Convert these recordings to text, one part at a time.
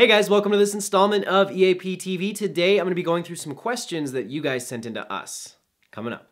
Hey guys, welcome to this installment of EAP TV. Today I'm going to be going through some questions that you guys sent into us. Coming up.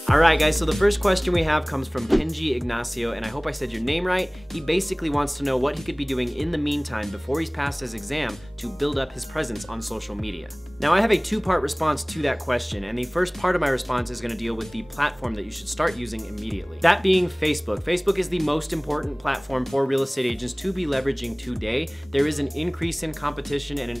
All right, guys, so the first question we have comes from Kenji Ignacio, and I hope I said your name right. He basically wants to know what he could be doing in the meantime before he's passed his exam to build up his presence on social media. Now, I have a two-part response to that question, and the first part of my response is gonna deal with the platform that you should start using immediately. That being Facebook. Facebook is the most important platform for real estate agents to be leveraging today. There is an increase in competition and an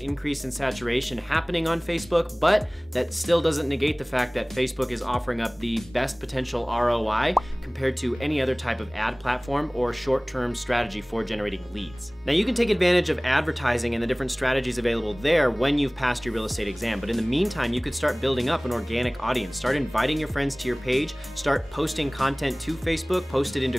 increase in saturation happening on Facebook, but that still doesn't negate the fact that Facebook is offering up the best potential ROI compared to any other type of ad platform or short-term strategy for generating leads. Now you can take advantage of advertising and the different strategies available there when you've passed your real estate exam, but in the meantime, you could start building up an organic audience. Start inviting your friends to your page, start posting content to Facebook, post it into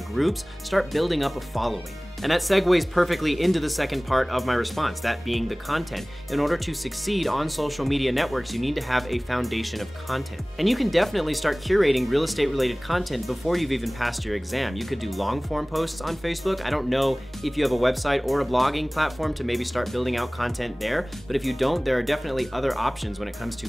groups, start building up a following. And that segues perfectly into the second part of my response, that being the content. In order to succeed on social media networks, you need to have a foundation of content. And you can definitely start curating real estate related content before you've even passed your exam. You could do long form posts on Facebook. I don't know if you have a website or a blogging platform to maybe start building out content there, but if you don't, there are definitely other options when it comes to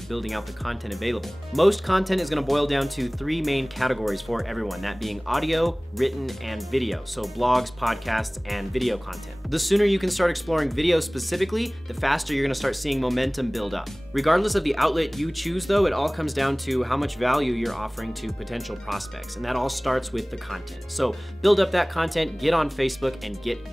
building out the content available. Most content is gonna boil down to three main categories for everyone, that being audio, written, and video. So blogs, podcasts, and video content. The sooner you can start exploring video specifically, the faster you're gonna start seeing momentum build up. Regardless of the outlet you choose though, it all comes down to how much value you're offering to potential prospects, and that all starts with the content. So build up that content, get on Facebook, and get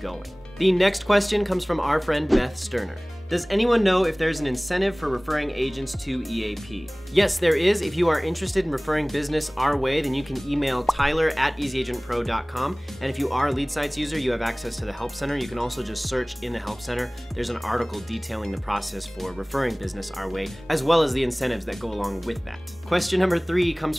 going. The next question comes from our friend Beth Sterner. Does anyone know if there's an incentive for referring agents to EAP? Yes, there is. If you are interested in referring business our way, then you can email tyler at easyagentpro.com. And if you are a LeadSites user, you have access to the Help Center. You can also just search in the Help Center. There's an article detailing the process for referring business our way, as well as the incentives that go along with that. Question number three comes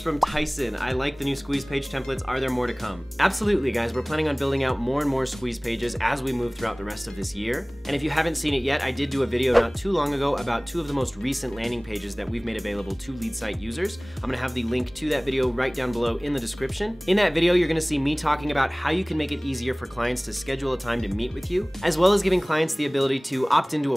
from Tyson. I like the new squeeze page templates. Are there more to come? Absolutely, guys. We're planning on building out more and more squeeze pages as we move throughout the rest of this year. And if you haven't seen it yet, I did do a video not too long ago about two of the most recent landing pages that we've made available to LeadSite users. I'm gonna have the link to that video right down below in the description. In that video, you're gonna see me talking about how you can make it easier for clients to schedule a time to meet with you, as well as giving clients the ability to opt into a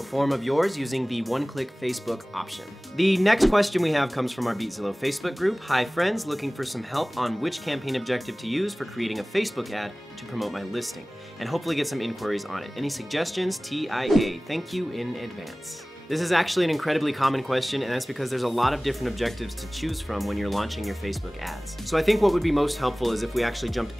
form of yours using the one-click Facebook option. The next question we have comes from our BeatZillow Facebook group. Hi friends, looking for some help on which campaign objective to use for creating a Facebook ad to promote my listing, and hopefully get some inquiries on it. Any suggestions? TIA. Thank you in advance. This is actually an incredibly common question, and that's because there's a lot of different objectives to choose from when you're launching your Facebook ads. So I think what would be most helpful is if we actually jumped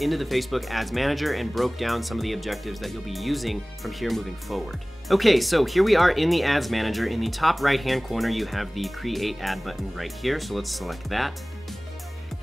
into the Facebook Ads Manager and broke down some of the objectives that you'll be using from here moving forward. Okay, so here we are in the Ads Manager. In the top right-hand corner, you have the Create Ad button right here, so let's select that.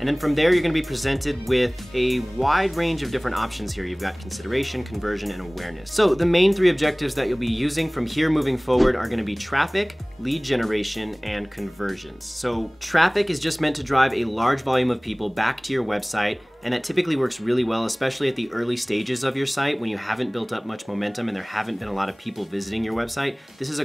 And then from there, you're gonna be presented with a wide range of different options here. You've got consideration, conversion, and awareness. So the main three objectives that you'll be using from here moving forward are gonna be traffic, lead generation, and conversions. So traffic is just meant to drive a large volume of people back to your website and that typically works really well, especially at the early stages of your site when you haven't built up much momentum and there haven't been a lot of people visiting your website. This is a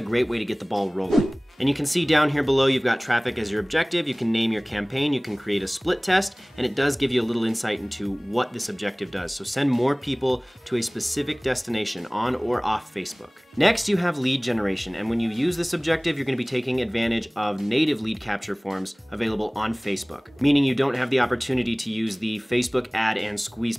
great way to get the ball rolling. And you can see down here below, you've got traffic as your objective. You can name your campaign, you can create a split test, and it does give you a little insight into what this objective does. So send more people to a specific destination on or off Facebook. Next, you have lead generation. And when you use this objective, you're gonna be taking advantage of native lead capture forms available on Facebook, meaning you don't have the opportunity to use the Facebook ad and squeeze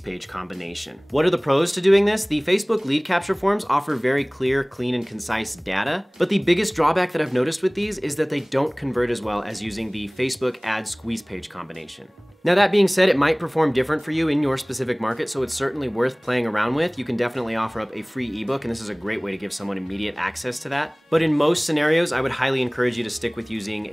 page combination. What are the pros to doing this? The Facebook lead capture forms offer very clear, clean, and concise data, but the biggest drawback that I've noticed with these is that they don't convert as well as using the Facebook ad squeeze page combination. Now that being said, it might perform different for you in your specific market, so it's certainly worth playing around with. You can definitely offer up a free ebook, and this is a great way to give someone immediate access to that. But in most scenarios, I would highly encourage you to stick with using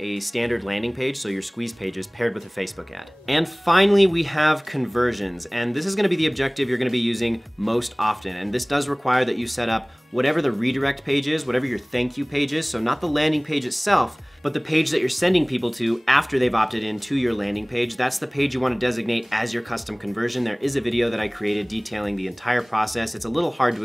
a standard landing page, so your squeeze page is paired with a Facebook ad. And finally, we have conversions, and this is gonna be the objective you're gonna be using most often, and this does require that you set up whatever the redirect page is, whatever your thank you page is, so not the landing page itself, but the page that you're sending people to after they've opted in to your landing page, that's the page you wanna designate as your custom conversion. There is a video that I created detailing the entire process. It's a little hard to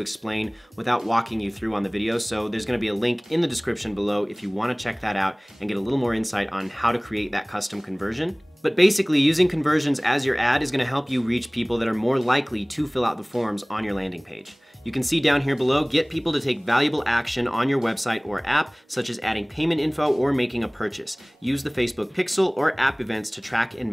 explain without walking you through on the video, so there's gonna be a link in the description below if you wanna check that out and get a little more insight on how to create that custom conversion. But basically, using conversions as your ad is gonna help you reach people that are more likely to fill out the forms on your landing page. You can see down here below, get people to take valuable action on your website or app, such as adding payment info or making a purchase. Use the Facebook Pixel or app events to track and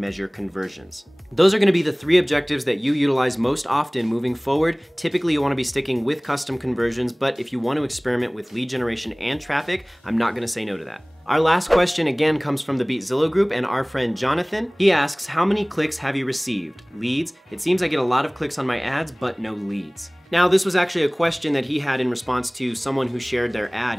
measure conversions. Those are gonna be the three objectives that you utilize most often moving forward. Typically, you wanna be sticking with custom conversions, but if you want to experiment with lead generation and traffic, I'm not gonna say no to that. Our last question again comes from the Beat Zillow group and our friend Jonathan. He asks, how many clicks have you received? Leads? It seems I get a lot of clicks on my ads, but no leads. Now, this was actually a question that he had in response to someone who shared their ad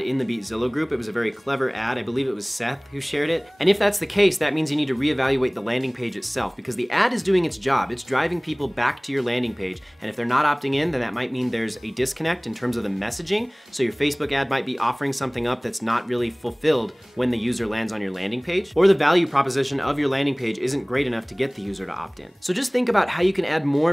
in the Beat Zillow group. It was a very clever ad. I believe it was Seth who shared it. And if that's the case, that means you need to reevaluate the landing page itself because the ad is doing its job. It's driving people back to your landing page. And if they're not opting in, then that might mean there's a disconnect in terms of the messaging. So your Facebook ad might be offering something up that's not really fulfilled when the user lands on your landing page, or the value proposition of your landing page isn't great enough to get the user to opt in. So just think about how you can add more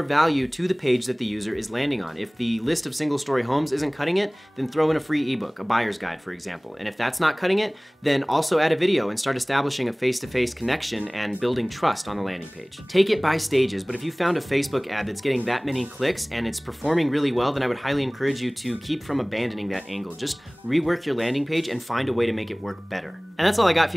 value to the page that the user is landing on. If if the list of single story homes isn't cutting it, then throw in a free ebook, a buyer's guide, for example. And if that's not cutting it, then also add a video and start establishing a face-to-face -face connection and building trust on the landing page. Take it by stages, but if you found a Facebook ad that's getting that many clicks and it's performing really well, then I would highly encourage you to keep from abandoning that angle. Just rework your landing page and find a way to make it work better. And that's all I got for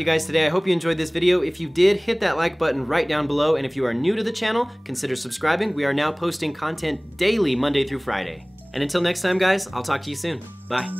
you guys today. I hope you enjoyed this video. If you did, hit that like button right down below. And if you are new to the channel, consider subscribing. We are now posting content daily, Monday through Friday. And until next time, guys, I'll talk to you soon. Bye.